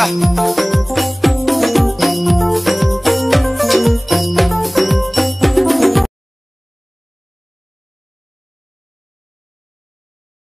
Ha.